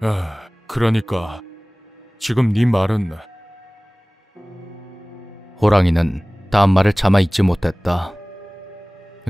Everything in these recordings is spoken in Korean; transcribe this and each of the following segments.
아, 그러니까 지금 네 말은 호랑이는 다음 말을 차마 잊지 못했다.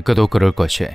그도 그럴 것이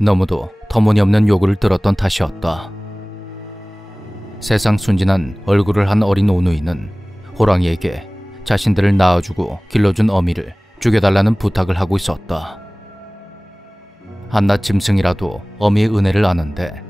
너무도 터무니없는 요구를 들었던 탓이었다. 세상 순진한 얼굴을 한 어린 오누이는 호랑이에게 자신들을 낳아주고 길러준 어미를 죽여달라는 부탁을 하고 있었다. 한낱 짐승이라도 어미의 은혜를 아는데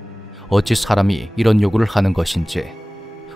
어찌 사람이 이런 요구를 하는 것인지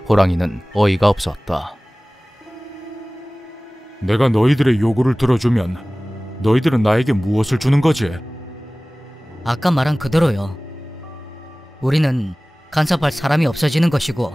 호랑이는 어이가 없었다. 내가 너희들의 요구를 들어주면 너희들은 나에게 무엇을 주는 거지? 아까 말한 그대로요. 우리는 간섭할 사람이 없어지는 것이고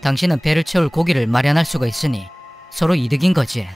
당신은 배를 채울 고기를 마련할 수가 있으니 서로 이득인 거지.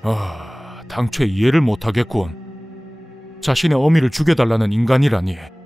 아, 당최 이해를 못하겠군. 자신의 어미를 죽여달라는 인간이라니.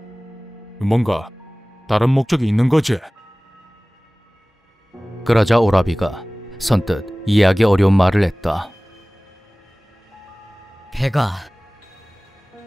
뭔가 다른 목적이 있는 거지? 그러자 오라비가 선뜻 이해하기 어려운 말을 했다. 배가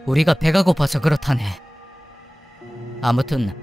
우리가 배가 고파서 그렇다네. 아무튼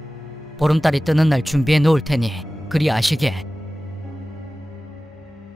보름달이 뜨는 날 준비해 놓을 테니 그리 아시게.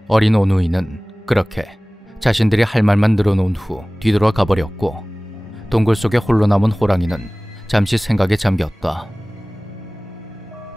어린 오누이는 그렇게 자신들이 할 말만 늘어놓은 후 뒤돌아 가버렸고 동굴 속에 홀로 남은 호랑이는 잠시 생각에 잠겼다.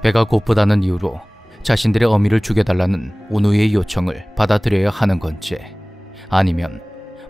배가 고프다는 이유로 자신들의 어미를 죽여달라는 오누이의 요청을 받아들여야 하는 건지 아니면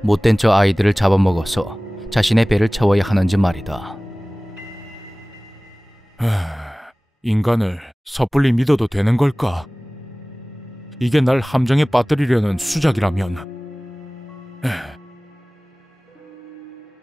못된 저 아이들을 잡아먹어서 자신의 배를 채워야 하는지 말이다. 인간을 섣불리 믿어도 되는 걸까? 이게 날 함정에 빠뜨리려는 수작이라면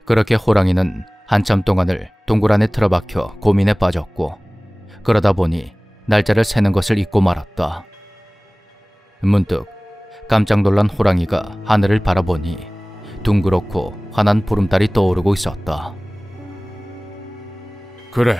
그렇게 호랑이는 한참 동안을 동굴 안에 틀어박혀 고민에 빠졌고 그러다 보니 날짜를 세는 것을 잊고 말았다. 문득 깜짝 놀란 호랑이가 하늘을 바라보니 둥그렇고 환한 보름달이 떠오르고 있었다. 그래.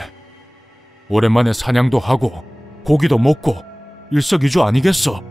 오랜만에 사냥도 하고 고기도 먹고 일석이조 아니겠어?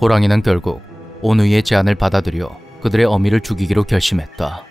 호랑이는 결국 오누이의 제안을 받아들여 그들의 어미를 죽이기로 결심했다.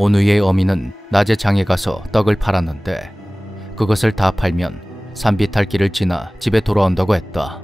오누이의 어미는 낮에 장에 가서 떡을 팔았는데 그것을 다 팔면 산비탈길을 지나 집에 돌아온다고 했다.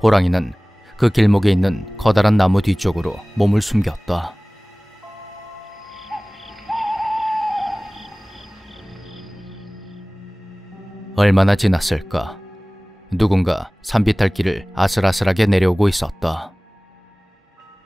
호랑이는 그 길목에 있는 커다란 나무 뒤쪽으로 몸을 숨겼다. 얼마나 지났을까? 누군가 산비탈길을 아슬아슬하게 내려오고 있었다.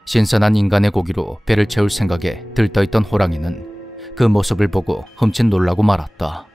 신선한 인간의 고기로 배를 채울 생각에 들떠있던 호랑이는 그 모습을 보고 흠칫 놀라고 말았다.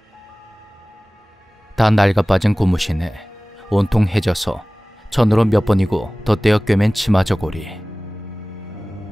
다 낡아 빠진 고무신에 온통 해져서 천으로 몇 번이고 덧대어 꿰맨 치마 저고리.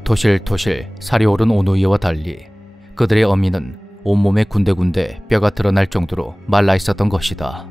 토실토실 살이 오른 오누이와 달리 그들의 어미는 온몸에 군데군데 뼈가 드러날 정도로 말라 있었던 것이다.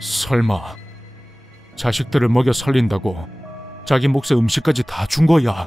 설마 자식들을 먹여 살린다고 자기 몫의 음식까지 다 준 거야?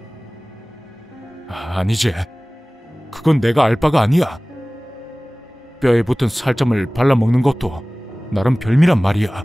아, 아니지. 그건 내가 알 바가 아니야. 뼈에 붙은 살점을 발라먹는 것도 나름 별미란 말이야.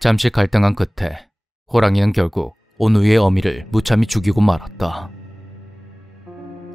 잠시 갈등한 끝에 호랑이는 결국 오누이의 어미를 무참히 죽이고 말았다.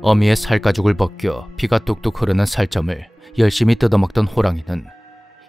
어미의 살가죽을 벗겨 피가 뚝뚝 흐르는 살점을 열심히 뜯어먹던 호랑이는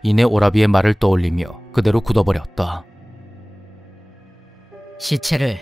이내 오라비의 말을 떠올리며 그대로 굳어버렸다. 시체를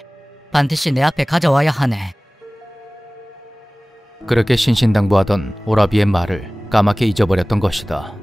반드시 내 앞에 가져와야 하네. 그렇게 신신당부하던 오라비의 말을 까맣게 잊어버렸던 것이다.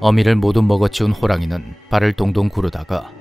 어미를 모두 먹어치운 호랑이는 발을 동동 구르다가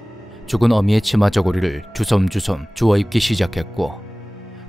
죽은 어미의 치마 저고리를 주섬주섬 주워 입기 시작했고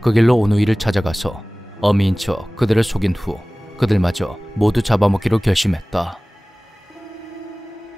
그 길로 오누이를 찾아가서 어미인 척 그들을 속인 후 그들마저 모두 잡아먹기로 결심했다.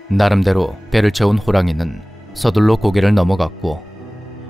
나름대로 배를 채운 호랑이는 서둘러 고개를 넘어갔고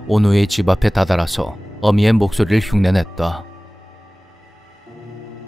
오누의 집 앞에 다다라서 어미의 목소리를 흉내냈다.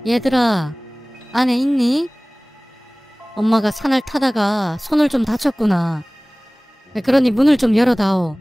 얘들아, 안에 있니? 엄마가 산을 타다가 손을 좀 다쳤구나. 그러니 문을 좀 열어다오.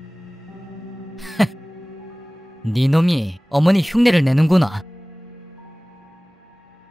네 놈이 어머니 흉내를 내는구나.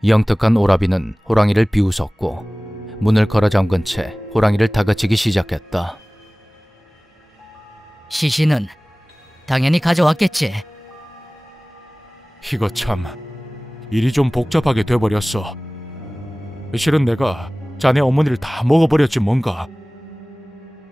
영특한 오라비는 호랑이를 비웃었고 문을 걸어 잠근 채 호랑이를 다그치기 시작했다. 시신은 당연히 가져왔겠지. 이거 참 일이 좀 복잡하게 돼버렸어. 실은 내가 자네 어머니를 다 먹어버렸지 뭔가.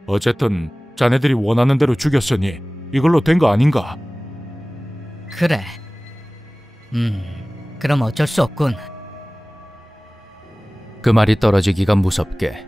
어쨌든 자네들이 원하는 대로 죽였으니 이걸로 된 거 아닌가? 그래. 음, 그럼 어쩔 수 없군. 그 말이 떨어지기가 무섭게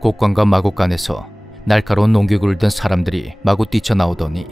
곡관과 마곡간에서 날카로운 농기구를 든 사람들이 마구 뛰쳐나오더니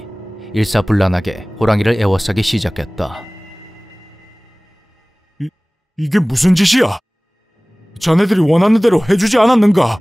일사불란하게 호랑이를 에워싸기 시작했다. 이게 무슨 짓이야? 자네들이 원하는 대로 해주지 않았는가?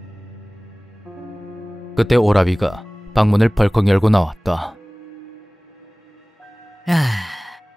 그때 오라비가 방문을 벌컥 열고 나왔다. 아,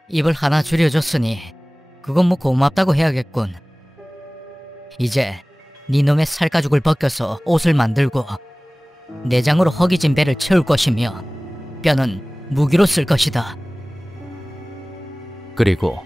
입을 하나 줄여줬으니 그건 뭐 고맙다고 해야겠군. 이제 네 놈의 살가죽을 벗겨서 옷을 만들고 내장으로 허기진 배를 채울 것이며 뼈는 무기로 쓸 것이다. 그리고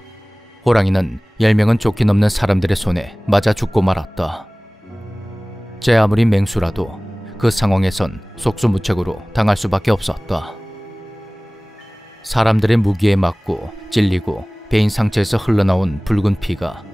호랑이는 열 명은 좋기 넘는 사람들의 손에 맞아 죽고 말았다. 제 아무리 맹수라도 그 상황에선 속수무책으로 당할 수밖에 없었다. 사람들의 무기에 맞고 찔리고 배인 상체에서 흘러나온 붉은 피가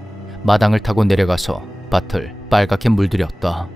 마당을 타고 내려가서 밭을 빨갛게 물들였다.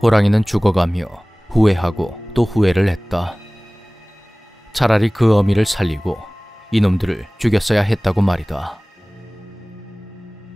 호랑이는 죽어가며 후회하고 또 후회를 했다. 차라리 그 어미를 살리고 이놈들을 죽였어야 했다고 말이다.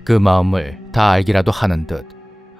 그 마음을 다 알기라도 하는 듯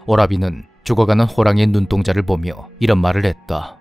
오라비는 죽어가는 호랑이의 눈동자를 보며 이런 말을 했다.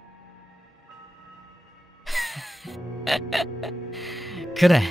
그래.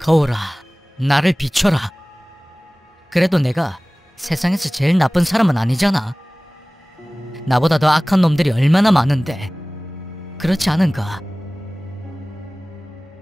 거울아, 나를 비춰라. 그래도 내가 세상에서 제일 나쁜 사람은 아니잖아. 나보다 더 악한 놈들이 얼마나 많은데. 그렇지 않은가?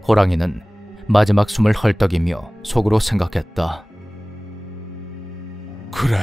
호랑이는 마지막 숨을 헐떡이며 속으로 생각했다. 그래.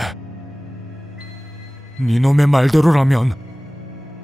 니놈의 말대로라면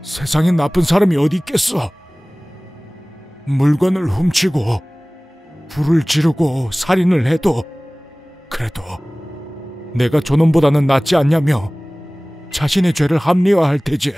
세상에 나쁜 사람이 어디 있겠어? 물건을 훔치고 불을 지르고 살인을 해도 그래도 내가 저놈보다는 낫지 않냐며 자신의 죄를 합리화할 테지.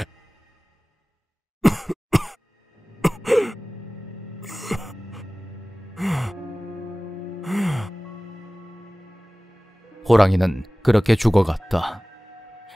호랑이는 그렇게 죽어갔다.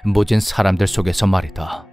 모진 사람들 속에서 말이다.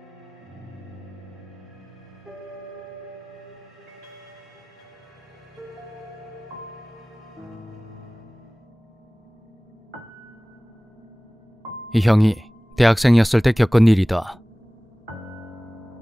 이 형이 대학생이었을 때 겪은 일이다.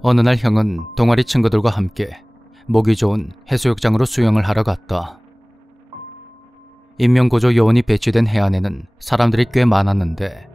어느 날 형은 동아리 친구들과 함께 목이 좋은 해수욕장으로 수영을 하러 갔다. 인명구조 요원이 배치된 해안에는 사람들이 꽤 많았는데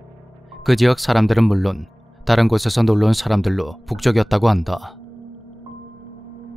그 지역 사람들은 물론 다른 곳에서 놀러 온 사람들로 북적였다고 한다.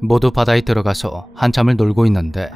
모두 바다에 들어가서 한참을 놀고 있는데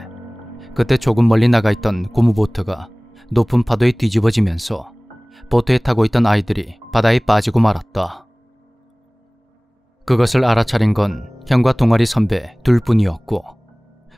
그때 조금 멀리 나가 있던 고무보트가 높은 파도에 뒤집어지면서 보트에 타고 있던 아이들이 바다에 빠지고 말았다. 그것을 알아차린 건 형과 동아리 선배 둘뿐이었고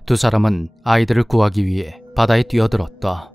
두 사람은 아이들을 구하기 위해 바다에 뛰어들었다.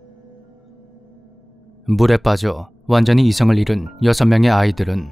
물에 빠져 완전히 이성을 잃은 여섯 명의 아이들은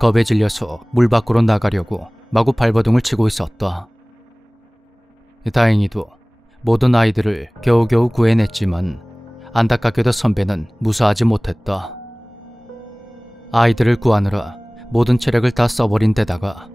겁에 질려서 물 밖으로 나가려고 마구 발버둥을 치고 있었다. 다행히도 모든 아이들을 겨우겨우 구해냈지만 안타깝게도 선배는 무사하지 못했다. 아이들을 구하느라 모든 체력을 다 써버린 데다가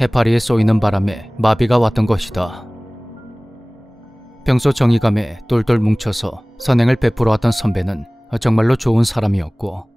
해파리에 쏘이는 바람에 마비가 왔던 것이다. 평소 정의감에 똘똘 뭉쳐서 선행을 베풀어 왔던 선배는 정말로 좋은 사람이었고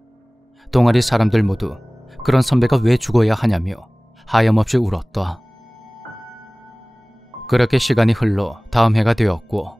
동아리 사람들 모두 그런 선배가 왜 죽어야 하냐며 하염없이 울었다. 그렇게 시간이 흘러 다음 해가 되었고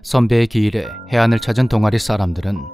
선배의 기일에 해안을 찾은 동아리 사람들은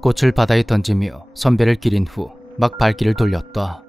꽃을 바다에 던지며 선배를 기린 후 막 발길을 돌렸다.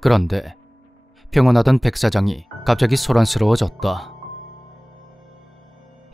그런데 평온하던 백 사장이 갑자기 소란스러워졌다.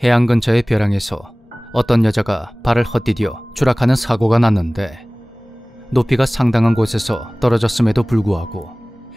해안 근처의 벼랑에서 어떤 여자가 발을 헛디뎌 추락하는 사고가 났는데 높이가 상당한 곳에서 떨어졌음에도 불구하고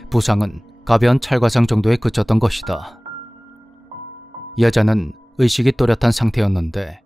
부상은 가벼운 찰과상 정도에 그쳤던 것이다. 여자는 의식이 또렷한 상태였는데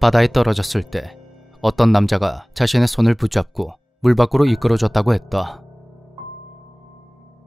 바다에 떨어졌을 때 어떤 남자가 자신의 손을 붙잡고 물 밖으로 이끌어줬다고 했다.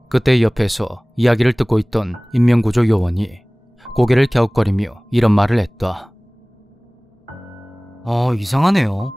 그때 옆에서 이야기를 듣고 있던 인명구조 요원이 고개를 갸웃거리며 이런 말을 했다. 어, 이상하네요.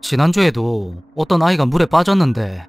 지난주에도 어떤 아이가 물에 빠졌는데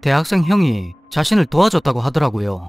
대학생 형이 자신을 도와줬다고 하더라고요.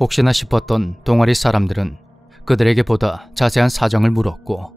혹시나 싶었던 동아리 사람들은 그들에게 보다 자세한 사정을 물었고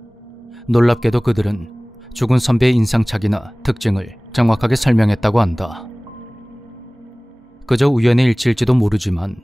놀랍게도 그들은 죽은 선배의 인상착이나 특징을 정확하게 설명했다고 한다. 그저 우연의 일치일지도 모르지만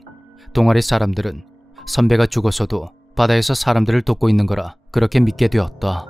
동아리 사람들은 선배가 죽어서도 바다에서 사람들을 돕고 있는 거라 그렇게 믿게 되었다.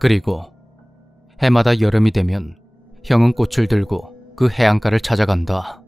그리고 해마다 여름이 되면 형은 꽃을 들고 그 해안가를 찾아간다.